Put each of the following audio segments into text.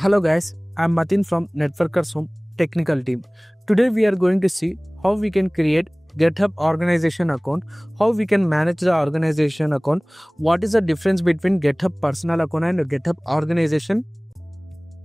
Hello guys, I'm Matin from Networkers Home technical team. Today we are going to see how we can create GitHub organization account, how we can manage the organization account, what is the difference between GitHub personal account and GitHub organization.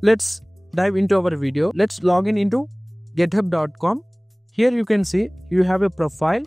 Let's dive into our video. Let's log in into github.com. Here you can see you have a profile.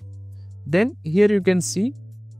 Then here you can see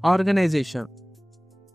organization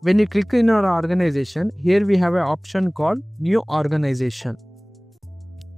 when you click in our organization here we have an option called new organization.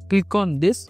Click on this.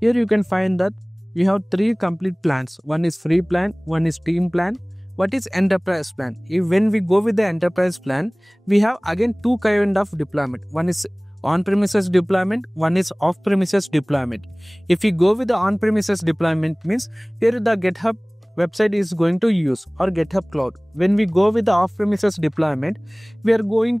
Here you can find that we have three complete plans. One is free plan one is team plan what is enterprise plan? If when we go with the enterprise plan we have again two kind of deployment. One is on premises deployment one is off premises deployment. If we go with the on premises deployment means here the github website is going to use or GitHub Cloud. When we go with the off-premises deployment, we are going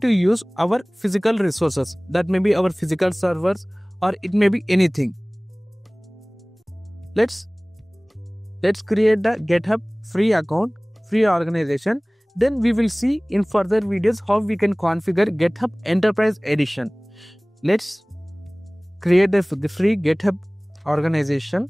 to use our physical resources. That may be our physical servers or it may be anything. Let's let's create the GitHub free account, free organization. Then we will see in further videos how we can configure GitHub Enterprise Edition. Let's create the, the free GitHub organization.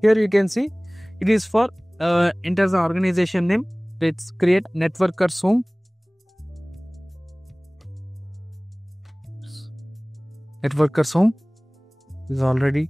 Here you can see it is for uh, enter the organization name let's create networkers home networkers home is already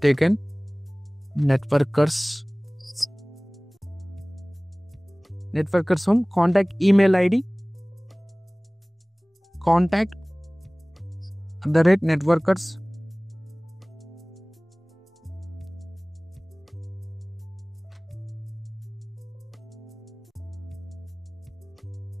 taken networkers networkers home contact email id contact the rate networkers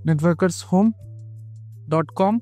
networkershome.com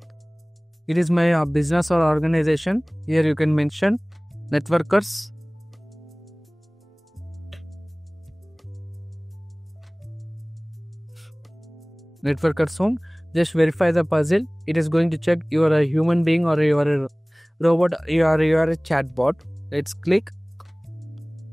it is my uh, business or organization. Here you can mention networkers. Networkers home. Just verify the puzzle. It is going to check you are a human being or you are a robot. You are you are a chatbot. Let's click.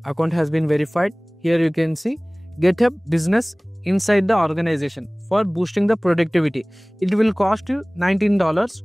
Account has been verified. Here you can see. Github business inside the organization for boosting the productivity. It will cost you $19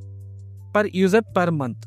per user per month.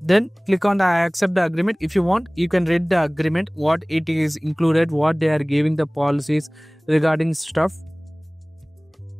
Then click on the I accept the agreement. If you want, you can read the agreement, what it is included, what they are giving the policies regarding stuff.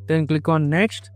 Then click on next.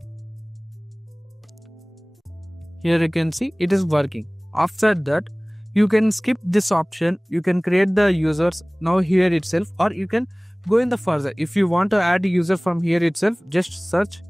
Here you can see it is working. After that, you can skip this option. You can create the users now here itself, or you can go in the further if you want to add a user from here itself just search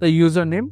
the username.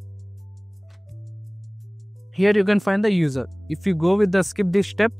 Here you can find the user. If you go with the skip this step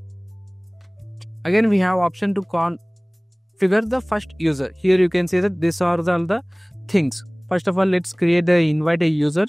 again we have option to configure the first user. Here you can see that these are all the things. First of all let's create the invite a user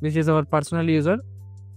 which is our personal user.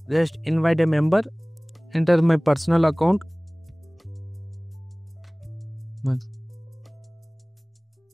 Just invite a member enter my personal account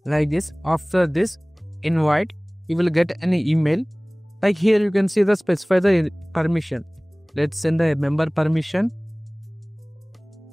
like this. After this invite you will get an email. Like here you can see the specify the permission. Let's send the member permission.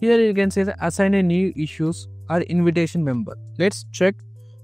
Here you can see the assign a new issues or invitation member. Let's check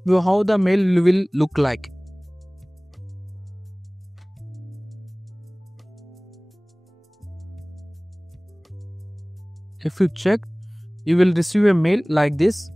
how the mail will look like. If you check you will receive a mail like this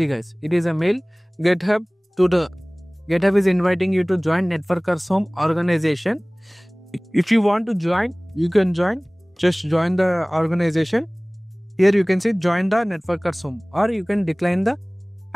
see guys. It is a mail. Github to the github is inviting you to join networkers home organization. If you want to join you can join. Just join the organization. Here you can see join the networkers home or you can decline the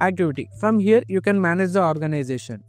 activity. From here you can manage the organization.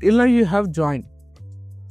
Till now you have joined.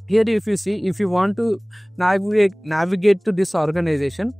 Here if you see if you want to navigate navigate to this organization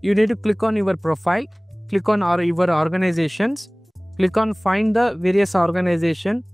you need to click on your profile click on our your organizations click on find the various organization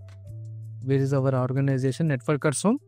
where is our organization networkers home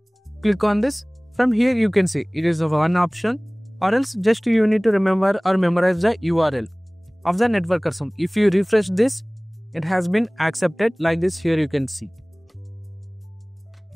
click on this. From here you can see it is one option or else just you need to remember or memorize the url of the networkers home if you refresh this it has been accepted like this. Here you can see.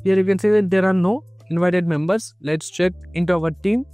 Here you can see that there are no invited members. Let's check into our team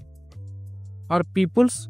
or peoples.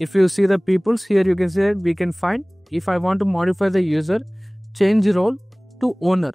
If you see the peoples here you can see that we can find if I want to modify the user, change role to owner.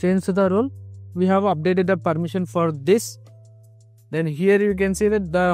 Change the role. We have updated the permission for this. then here you can see that the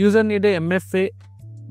user need a mfa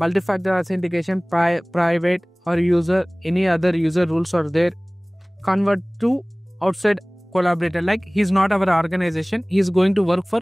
multi-factor authentication pri- private or user any other user rules are there convert to outside collaborator like he's not our organization he's going to work for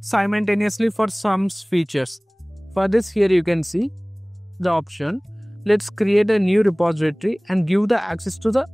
simultaneously for some features for this here you can see the option let's create a new repository and give the access to the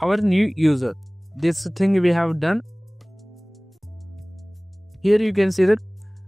our new user. This thing we have done. Here you can see that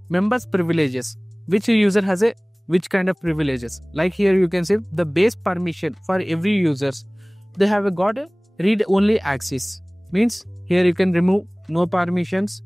members privileges. Which user has a which kind of privileges? Like here you can see the base permission for every users. They have got a read only access. Means here you can remove no permissions.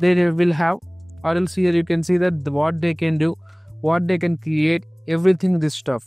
They will have or else here you can see that what they can do what they can create everything this stuff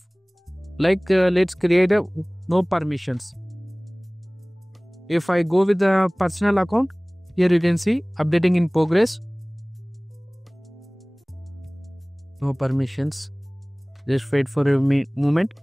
like uh, let's create a no permissions. If i go with the personal account here you can see updating in progress. No permissions. Just wait for a moment.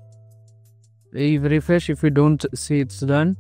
If refresh if you don't see it's done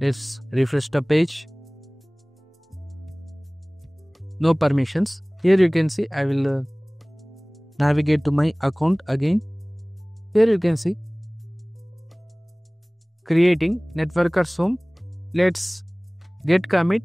let's refresh the page. No permissions. Here you can see i will uh, navigate to my account again here you can see creating networkers home let's get commit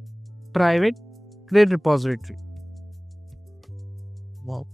private create repository. Wow.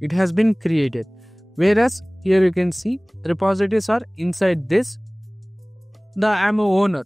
It has been created. Whereas here you can see repositories are inside this. The i'm a owner.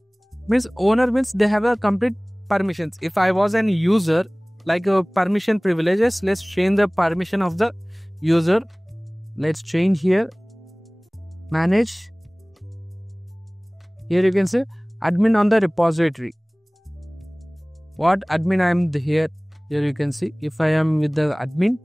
Means owner means they have a complete permissions. If i was an user like a permission privileges let's change the permission of the user. Let's change here manage. Here you can say admin on the repository. What admin i am here here you can see. If i am with the admin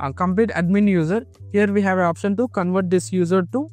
a complete admin user here we have an option to convert this user to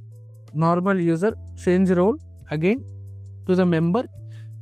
normal user change role again to the member.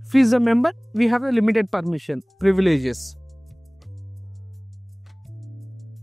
If he is a member we have a limited permission privileges.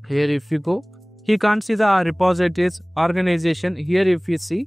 Here if you go he can't see the repositories organization. Here if you see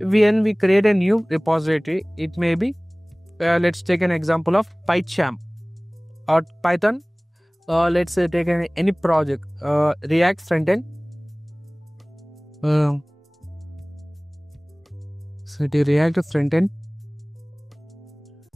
when we create a new repository it may be uh, let's take an example of pycharm or python. Uh, let's say take an, any project uh, react frontend. Uh, so is react frontend.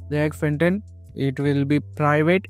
React frontend it will be private.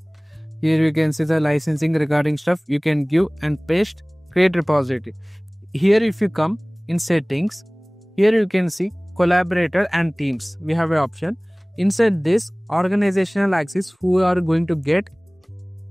Here you can see the licensing regarding stuff. You can give and paste create repository. Here if you come in settings here you can see collaborator and teams. We have an option. Inside this organizational access who are going to get?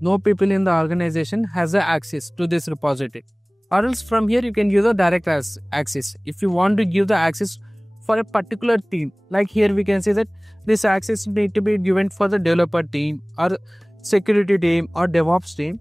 No people in the organization has the access to this repository. Or else from here you can use a direct access. If you want to give the access for a particular team like here we can say that this access need to be given for the developer team or security team or devops team.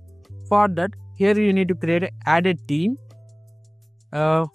For that here you need to create an added team. Uh,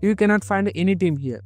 you cannot find any team here.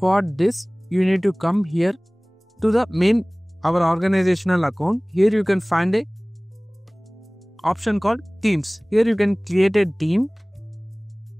For this you need to come here to the main our organizational account. Here you can find a option called teams. Here you can create a team.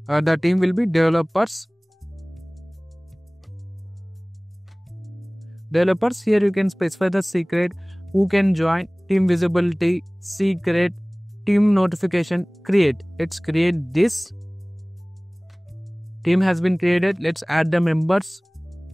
Uh, the team will be developers. Developers here you can specify the secret. Who can join? Team visibility secret team notification create. Let's create this. Team has been created. Let's add the members.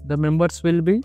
The members will be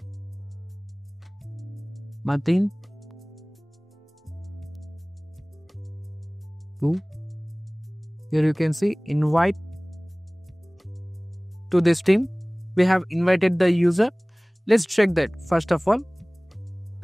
Martin. 2 here you can see invite to this team. We have invited the user. Let's check that. First of all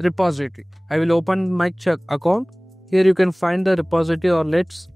repository. I will open my check account here you can find the repository or let's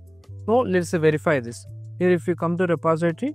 no let's verify this. Here if you come to repository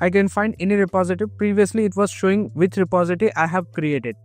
i can find any repository. Previously it was showing which repository i have created.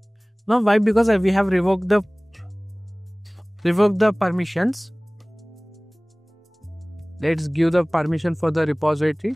Now why? Because we have revoked the revoked the permissions. Let's give the permission for the repository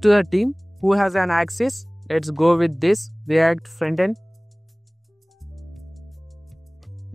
to the team who has an access. Let's go with this react frontend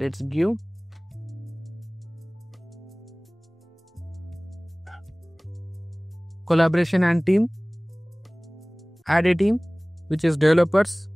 let's give collaboration and team. Add a team which is developers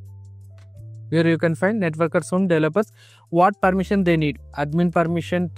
where you can find networkers from developers. What permission they need? Admin permission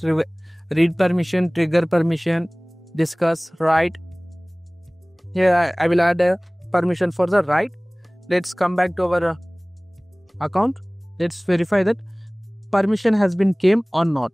read permission triage permission discuss write. Here I, I will add a permission for the write. Let's come back to our uh, account. Let's verify that permission has been came or not.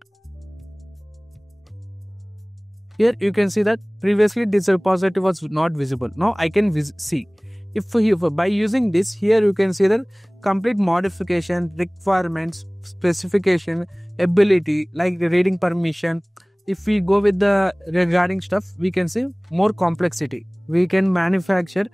Here you can see that previously this repository was not visible. Now i can vis- see. If, if by using this here you can see that complete modification requirements specification ability like the reading permission. If we go with the regarding stuff we can see more complexity. We can manufacture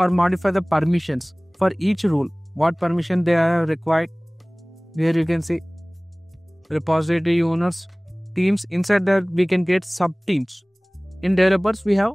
or modify the permissions for each rule. What permission they are required? Here you can see repository owners teams. Inside that we can get sub teams in developers we have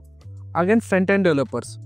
again front end developers.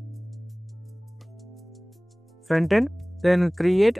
Front end then create.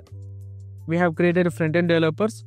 We have created front end developers.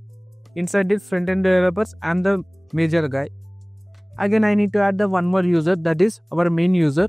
Inside this front end developers and the major guy. Again i need to add the one more user that is our main user.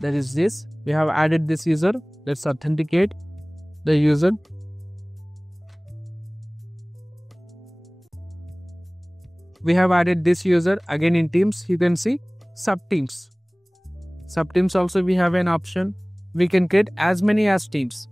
That is this. We have added this user. Let's authenticate the user we have added this user again in teams. You can see sub teams sub teams also we have an option. We can create as many as teams.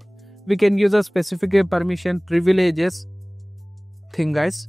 We can use a specific permission privileges thing guys.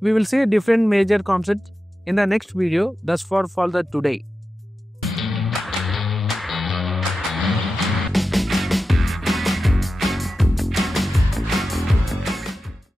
We will see a different major concept in the next video. Thus far for the today